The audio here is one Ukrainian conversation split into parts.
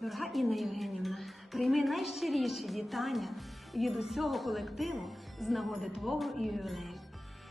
Дорога Інна Євгенівна, прийми найщиріші вітання від усього колективу з нагоди твого ювілею.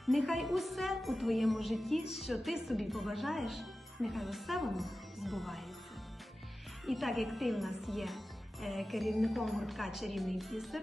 Нехай усе у твоєму житті, що ти собі побажаєш, нехай усе воно збувається. І так як ти в нас є е, керівником гуртка Чарівний бісер,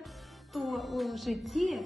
то у житті е,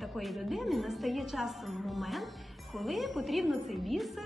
такої людини настає часом момент, коли потрібно цей бісер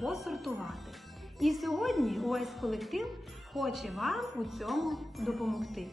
посортувати. І сьогодні увесь колектив хоче вам у цьому допомогти.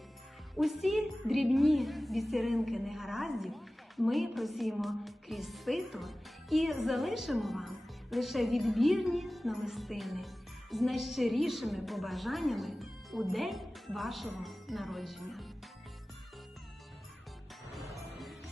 Усі дрібні бісеринки негараздів ми просіємо крізь сито і залишимо вам лише відбірні намистини з найщирішими побажаннями у день вашого народження.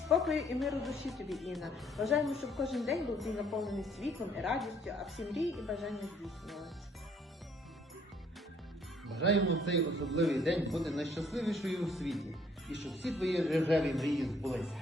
Спокою і миру душі тобі, Інна. Бажаємо, щоб кожен день був твій наповнений світлом і радістю, а всі мрії і бажання здійснювалися. Бажаємо в цей особливий день бути найщасливішою у світі і щоб всі твої рожеві мрії збулися.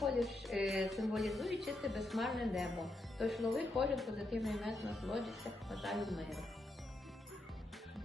Колір е, символізує чисте безхмарне небо. Тож лови колір позитивний мед насолоджуйся, бажаю миру.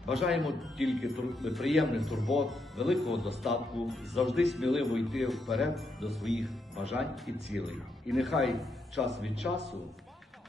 Бажаємо тільки тур- приємних турбот, великого достатку, завжди сміливо йти вперед до своїх бажань і цілей. І нехай час від часу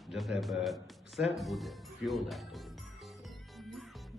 для тебе все буде фіолетовим.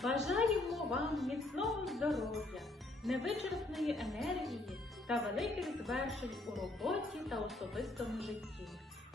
Бажаємо вам міцного здоров'я, невичерпної енергії та великих звершень у роботі та особистому житті.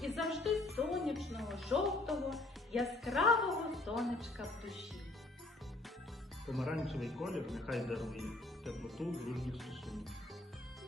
І завжди сонячного, жовтого, яскравого сонечка в душі. Помаранчевий колір нехай дарує теплоту дружніх стосунків.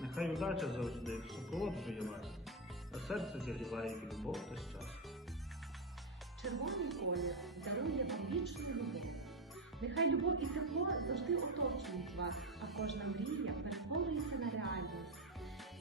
Нехай удача завжди супроводжує вас, а серце зігріває від любов та щастя. Червоний колір дарує вам вічну любов. Нехай любов і тепло завжди оточують вас, а кожна мрія перетворюється на реальність.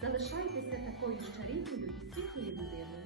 Залишайтеся такою ж чарівною і світлою людиною.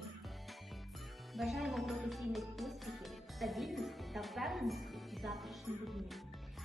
Бажаємо професійних успіхів, стабільності та впевненості у завтрашньому дні.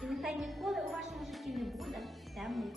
І нехай ніколи у вашому житті не буде темної